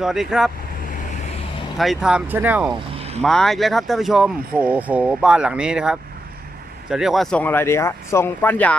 สวัสดีครับ ไทยไทม์ชาแนลมาอีกแล้วครับท่านผู้ชมโหโห บ้านหลังนี้นะครับ จะเรียกว่าทรงอะไรดีฮะทรงปัญญา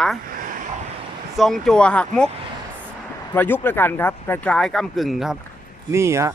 ทรงจั่วหักมุก ประยุกต์ด้วยกันครับคล้ายก้ากึ่งครับ นี่ฮะ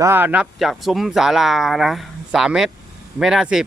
ถ้านับจากซุ้มศาลานะสามเมตรเมตรห้าสิบ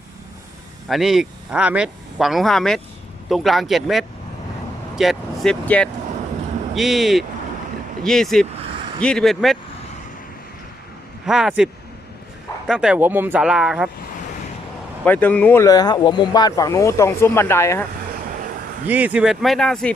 อันนี้อีกห้าเมตรฝั่งนู้นห้าเมตร ตรงกลางเจ็ดเมตรเจ็ดสิบเจ็ดยี่ยี่สิบยี่สิบเอ็ดเมตร ห้าสิบตั้งแต่หัวมุมศาลาครับ ไปถึงนู้นเลยฮะหัวมุมบ้านฝั่งนู้นตรงซุ้มบันไดฮะยี่สิบเอ็ดไม่น่าสิบ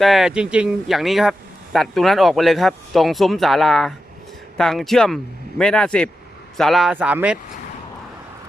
แต่จริงๆ อย่างนี้ครับ ตัดตรงนั้นออกไปเลยครับ ตรงซุ้มศาลา ทางเชื่อมเมตรห้าสิบศาลาสามเมตร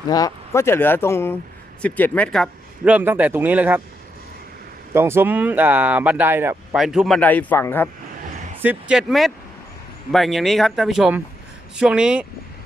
นะฮะก็จะเหลือตรง 17 เมตรครับ เริ่มตั้งแต่ตรงนี้เลยครับ ตรงซุ้มบันไดเนี่ยไปทุ่มบันไดฝั่งครับ 17 เมตร แบ่งอย่างนี้ครับท่านผู้ชม ช่วงนี้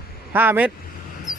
5 เมตร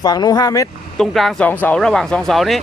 ฝั่งนู้น5เมตร ตรงกลางสองเสา ระหว่างสองเสานี้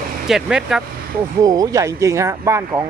7 เมตรครับ โอ้โห ใหญ่จริงๆฮะ บ้านของ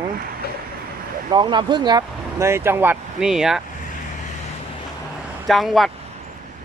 น้องน้ำพึ่งครับ ในจังหวัดนี่ฮะ จังหวัด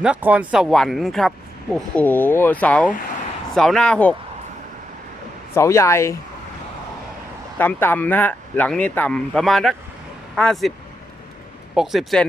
นครสวรรค์ครับ โอ้โห เสา เสาหน้าหกเสาใหญ่ต่ำๆนะฮะ หลังนี้ต่ำประมาณสักห้าสิบหกสิบเซน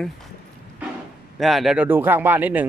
เนี่ยเดี๋ยวเราดูข้างบ้านนิดหนึ่ง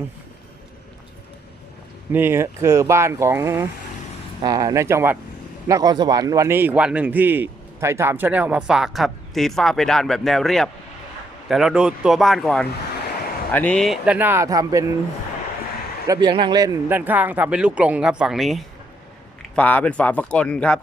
นี่คือบ้านของอในจังหวัดนครสวรรค์วันนี้อีกวันหนึ่งที่ไทยไทม์ชาแนลมาฝากครับ ทีฝ้าไปดานแบบแนวเรียบ แต่เราดูตัวบ้านก่อน อันนี้ด้านหน้าทำเป็นระเบียงนั่งเล่น ด้านข้างทำเป็นลูกกรงครับ ฝั่งนี้ ฝาเป็นฝาประกลครับ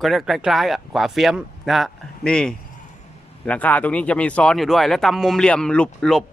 ก็จะคล้ายๆฝาเฟียมนะฮะนี่ หลังคาตรงนี้จะมีซ้อนอยู่ด้วย แล้วทำมุมเหลี่ยมหลบหลบ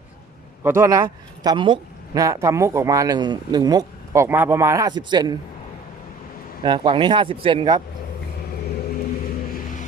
อโทษนะทำมุกนะฮะทำมุกออกมาหนึ่งหนึ่งมุกออกมาประมาณ50เซนนะฝั่งนี้50เซนครับ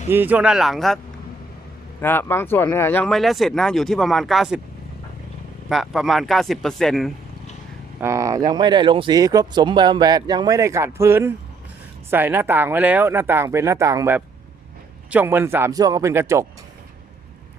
นี่ช่วงด้านหลังครับนะบางส่วนเนี่ยยังไม่แล้วเสร็จนะอยู่ที่ประมาณ 90นะประมาณ 90เปอร์เซ็นต์อ่ายังไม่ได้ลงสีครบสมบูรณ์แบบยังไม่ได้ขัดพื้น ใส่หน้าต่างไว้แล้ว หน้าต่างเป็นหน้าต่างแบบช่วงบนสามช่วงก็เป็นกระจก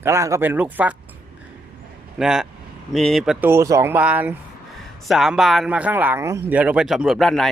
ข้างล่างก็เป็นลูกฟักนะฮะ มีประตูสองบานสามบานมาข้างหลัง เดี๋ยวเราไปสำรวจด้านใน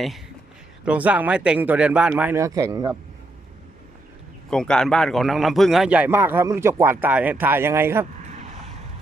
โครงสร้างไม้เต็งตัวเดียนบ้านไม้เนื้อแข็งครับโครงการบ้านของนางน้ำพึ่งฮะใหญ่มากครับไม่รู้จะกวาดถ่ายถ่ายยังไงครับ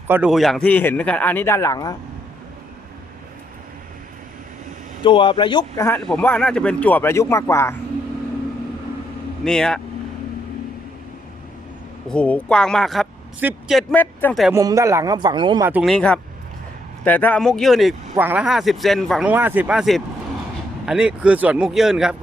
ก็ดูอย่างที่เห็นนะครับอันนี้ด้านหลังฮะจั่วประยุกต์นะฮะผมว่าน่าจะเป็นจั่วประยุกต์มากกว่า นี่ฮะโอ้โหกว้างมากครับ17เมตร ตั้งแต่มุมด้านหลังครับฝั่งนู้นมาตรงนี้ครับ แต่ถ้ามุกยื่นอีกฝั่งละ 50 เซนฝั่งนู้น50 50 อันนี้คือส่วนมุกยื่นครับ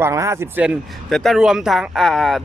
ฝั่งละ 50 เซนแต่ถ้ารวมทาง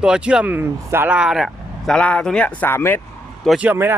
ตัวเชื่อมศาลาเนี่ยศาลาตรงเนี้ย3เมตร ตัวเชื่อมเมตร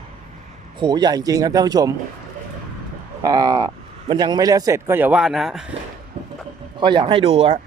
50โหใหญ่จริงครับท่านผู้ชมอ่ามันยังไม่แล้วเสร็จก็อย่าว่านะฮะก็อยากให้ดูฮะ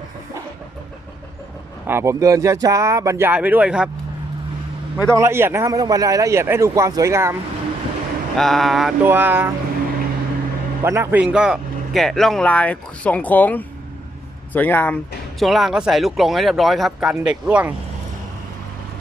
อ่าผมเดินช้าๆบรรยายไปด้วยครับ ไม่ต้องละเอียดนะครับไม่ต้องบรรยายละเอียดให้ดูความสวยงาม ตัวบรรนักพิงก็แกะล่องลายทรงโค้ง สวยงาม ช่วงล่างก็ใส่ลูกกรงให้เรียบร้อยครับ กันเด็กร่วง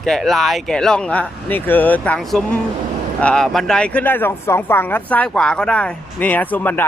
แกะลายแกะล่องฮะนี่คือทางซุ้มบันไดขึ้นได้สองสองฝั่งครับซ้ายขวาก็ได้ นี่ฮะซุ้มบันได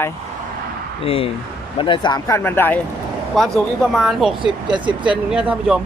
นี่ บันไดสามขั้นบันได ความสูงอีกประมาณ 60 70 เซนอย่างเงี้ยท่านผู้ชม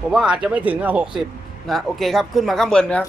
ผมว่าอาจจะไม่ถึงอะ60นะโอเคครับขึ้นมาข้างบนนะครับ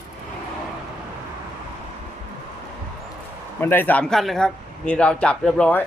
บันไดสามขั้นนะครับ มีราวจับเรียบร้อย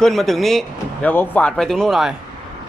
ขึ้นมาถึงนี้ เดี๋ยวผมฝาดไปตรงนู้นหน่อย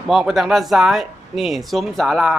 มองไปทางด้านซ้าย นี่ซุ้มศาลา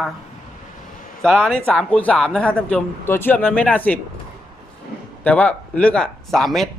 ศาลานี่สามคูณสามนะครับท่านผู้ชม ตัวเชื่อมนั้นไม่น่าสิบแต่ว่าลึกอะสามเมตร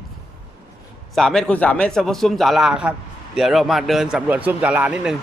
สามเมตรคูณสามเมตรซุ้มศาลาครับ เดี๋ยวเรามาเดินสำรวจซุ้มศาลานิดนึง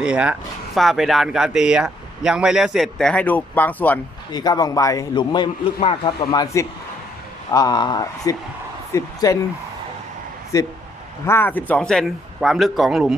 นี่ฮะฝ้าเพดานกาตีฮะยังไม่แล้วเสร็จแต่ให้ดูบางส่วนนี่ครับบางใบหลุมไม่ลึกมากครับประมาณ10 อ่า10 10เซน10 5 12เซนความลึกของหลุม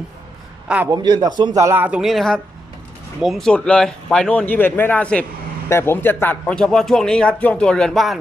อ่าผมยืนจากซุ้มศาลาตรงนี้นะครับ มุมสุดเลยไปโน่น21เมตร50แต่ผมจะตัดเอาเฉพาะช่วงนี้ครับ ช่วงตัวเรือนบ้าน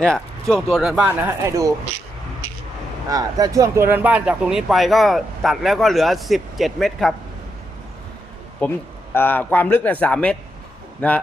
เนี่ยช่วงตัวเรือนบ้านนะฮะให้ดูอ่าถ้าช่วงตัวเรือนบ้านจากตรงนี้ไปก็ตัดแล้วก็เหลือ 17 เมตรครับ ผมอ่าความลึกเนี่ยสามเมตรนะฮะ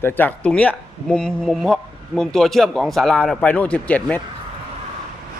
แต่จากตรงเนี้ยมุมมุม มุมตัวเชื่อมของศาลาเนี่ยไปนู่น 17 เมตร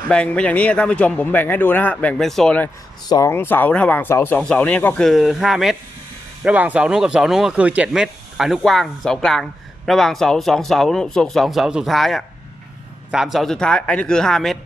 แบ่งเป็นอย่างนี้ท่านผู้ชมผมแบ่งให้ดูนะฮะแบ่งเป็นโซนเลยสองเสาระหว่างเสาสองเสานี้ก็คือ 5 เมตร ระหว่างเสานู้นกับเสานู้นก็คือ 7 เมตร อนุกว้างเสากลาง ระหว่างเสาสองเสานุสองสองเสาสุดท้ายอะสามเสาสุดท้ายอันนี้คือ 5 เมตร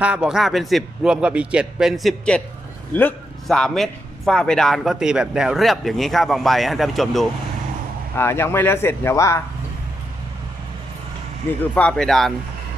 ห้าบอกห้าเป็น 10 รวมกับอีก 7 เป็น 17 ลึก 3 เมตร ฝ้าเพดานก็ตีแบบแนวเรียบอย่างนี้ค่าบางใบให้ท่านผู้ชมดูอ่ายังไม่แล้วเสร็จอย่าว่า นี่คือฝ้าเพดาน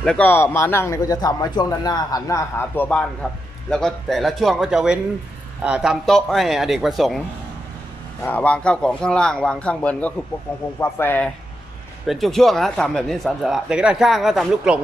แล้วก็มานั่งเนี่ยก็จะทำมาช่วงด้านหน้าหันหน้าหาตัวบ้านครับ แล้วก็แต่ละช่วงก็จะเว้นอ่าทำโต๊ะให้อเด็กประสงค์วางข้าวของข้างล่าง วางข้างบนก็คือพวกของพงกาแฟ เป็นช่วงๆนะฮะทำแบบนี้สามสาระแต่ด้านข้างก็ทำลูกกลง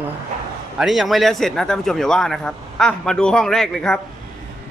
อันนี้ยังไม่แล้วเสร็จนะท่านผู้ชมอย่าว่านะครับอะมาดูห้องแรกเลยครับ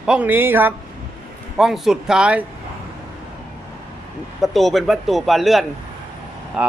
ห้องนี้ครับ ห้องสุดท้าย ประตูเป็นประตูบานเลื่อน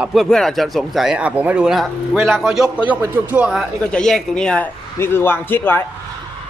เพื่อนเพื่อนๆอาจจะสงสัยอะผมให้ดูนะฮะเวลาเขายกก็ยกเป็นช่วงๆฮะนี่ก็จะแยกตรงนี้ฮะนี่คือวางชิดไว้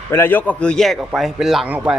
เวลายกก็คือแยกออกไปเป็นหลังออกไป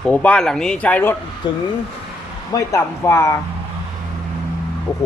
โหบ้านหลังนี้ใช้รถถึงไม่ต่ำกว่าโอ้โห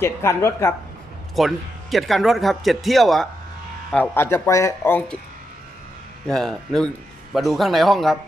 เจ็ดคันรถครับ ขนเจ็ดคันรถครับเจ็ดเที่ยวอะอ่าอาจจะไปอองเออนึกมาดูข้างในห้องครับ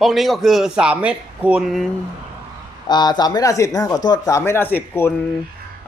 ห้องนี้ก็คือสามเมตรคูณ สามเมตรห้าสิบนะขอโทษสามเมตรห้าสิบคูณ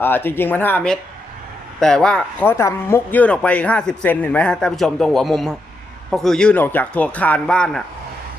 อ่าจริง ๆ มันห้าเมตร แต่ว่าเขาทำมุกยื่นออกไปอีกห้าสิบเซนเห็นไหมฮะท่านผู้ชมตรงหัวมุมครับก็คือยื่นออกจากตัวคานบ้านอะ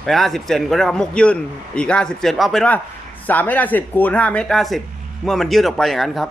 ไปห้าสิบเซนก็เรียกว่ามุกยื่นอีกห้าสิบเซนเอาเป็นว่าสามเมตรห้าสิบคูณห้าเมตรห้าสิบเมื่อมันยื่นออกไปอย่างนั้นครับ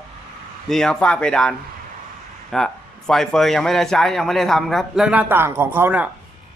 นี่ครับฝ้าเพดานนะไฟเฟยยังไม่ได้ใช้ยังไม่ได้ทำครับแล้วหน้าต่างของเขาเนี่ย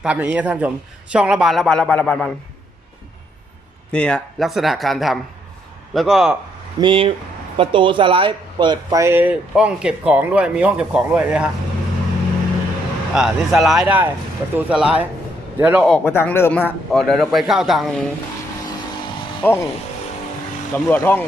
ทำอย่างนี้ท่านผู้ชม ช่องระบายระบายระบายระบายมันนี่ฮะลักษณะการทำ แล้วก็มีประตูสไลด์เปิดไปห้องเก็บของด้วย มีห้องเก็บของด้วยนะฮะ อ่านี่สไลด์ได้ ประตูสไลด์ เดี๋ยวเราออกไปทางเดิมฮะอ๋อเดี๋ยวเราไปเข้าทางห้องสำรวจห้อง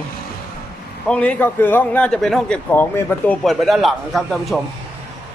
ห้องนี้ก็คือห้องน่าจะเป็นห้องเก็บของมีประตูเปิดไปด้านหลังนะครับท่านผู้ชม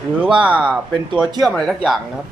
หรือว่าเป็นตัวเชื่อมอะไรทักอย่างนะครับ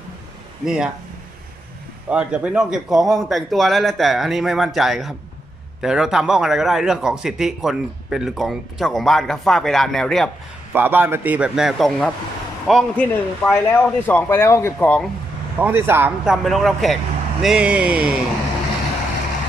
นี่ฮะอาจจะเป็นห้องเก็บของห้องแต่งตัวแล้วแล้วแต่ อันนี้ไม่มั่นใจครับ แต่เราทำบ้องอะไรก็ได้เรื่องของสิทธิคนเป็นของเจ้าของบ้านครับฝ้าเพดานแนวเรียบ ฝาบ้านมาตีแบบแนวตรงครับ ห้องที่หนึ่งไปแล้วห้องที่สองไปแล้วห้องเก็บของ ห้องที่สามทำเป็นห้องรับแขกนี่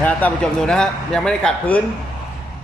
นะท่านผู้ชมดูนะฮะยังไม่ได้กัดพื้น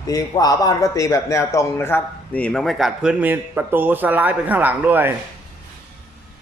ตีฝาบ้านก็ตีแบบแนวตรงนะครับ นี่มันไม่กัดพื้นมีประตูสไลด์เป็นข้างหลังด้วย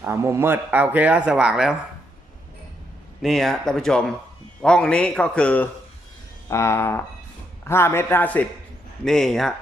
อ่ามุมมืดอ่าโอเคครับสว่างแล้ว นี่ฮะท่านผู้ชม ห้องนี้ก็คือ ห้าเมตรห้าสิบนี่ฮะ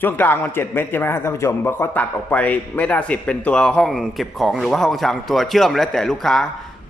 ช่วงกลางมันเจ็ดเมตรใช่ไหมครับท่านผู้ชมเขาตัดออกไปเมตรห้าสิบเป็นตัวห้องเก็บของหรือว่าห้องช่างตัวเชื่อมแล้วแต่ลูกค้า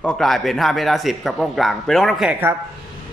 ก็กลายเป็นห้าเมตรห้าสิบกับห้องกลางเป็นห้องรับแขกครับ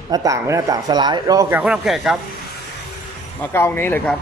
หน้าต่างเป็นหน้าต่างสไลด์เราออกจากห้องรับแขกครับ มาเข้าห้องนี้เลยครับ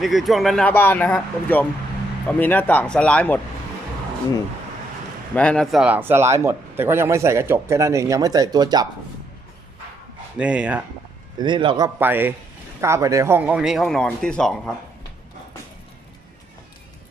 นี่คือช่วงด้านหน้าบ้านนะฮะท่านผู้ชมก็มีหน้าต่างสไลด์หมด อืมแม้หน้าต่างสไลด์หมด แต่เขายังไม่ใส่กระจกแค่นั้นเองยังไม่ใส่ตัวจับ นี่ฮะทีนี้เราก็ไปกล้าไปในห้องห้องนี้ห้องนอนที่สองครับ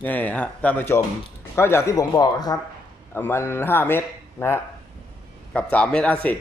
นี่ฮะท่านผู้ชมก็อย่างที่ผมบอกนะครับ มันห้าเมตรนะฮะกับสามเมตรห้าสิบ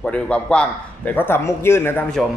กว่าดิมความกว้าง แต่เขาทำมุกยื่นนะท่านผู้ชม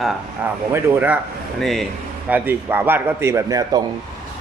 อ่าอ่าผมให้ดูนะนี่การตีฝาบ้านก็ตีแบบแนวตรง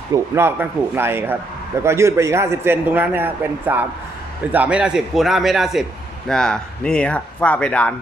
กลุนอกตั้งกลุในครับ แล้วก็ยืดไปอีก 50 เซนตรงนั้นนะฮะเป็น3เป็น3เมตร50คูณ5เมตร50 นะนี่ฮะฝ้าเพดาน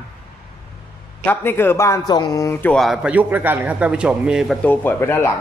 ครับนี่คือบ้านทรงจั่วประยุกต์แล้วกันครับท่านผู้ชมมีประตูเปิดไปด้านหลัง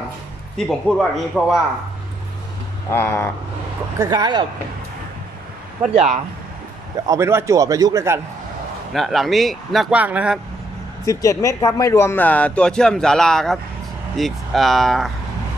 ที่ผมพูดว่าอย่างนี้เพราะว่าอ่าคล้ายๆกับพัทยาเอาเป็นว่าจั่วประยุกต์แล้วกันนะหลังนี้หน้ากว้างนะครับ 17 เมตรครับไม่รวมตัวเชื่อมศาลาครับอีกอ่า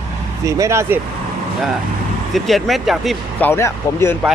4เมตร50อ่า17 เมตรจากที่เสาเนี้ยผมยืนไป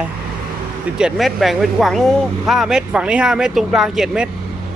17 เมตร แบ่งเป็นฝั่งนู้5เมตร ฝั่งนี้ 5 เมตร ตรงกลาง 7 เมตร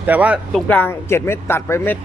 แต่ว่าตรงกลาง 7 เมตร ตัดไปเมตร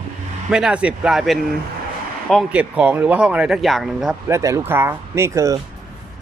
เมตร50กลายเป็นห้องเก็บของหรือว่าห้องอะไรทักอย่างหนึ่งครับ แล้วแต่ลูกค้า นี่คือ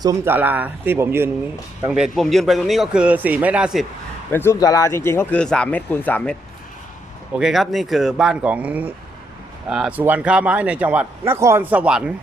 ซุ้มศาลาที่ผมยืนตรงนี้ตังเบตผมยืนไปตรงนี้ก็คือ4เมตร50เป็นซุ้มศาลาจริง ๆ ก็คือ 3 เมตรคูณ3เมตร โอเคครับ นี่คือบ้านของอสุวรรณค้าไม้ในจังหวัดนครสวรรค์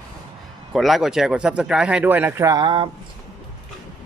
กดไลค์กดแชร์กด Subscribe ให้ด้วยนะครับ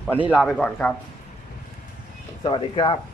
วันนี้ลาไปก่อนครับ สวัสดีครับ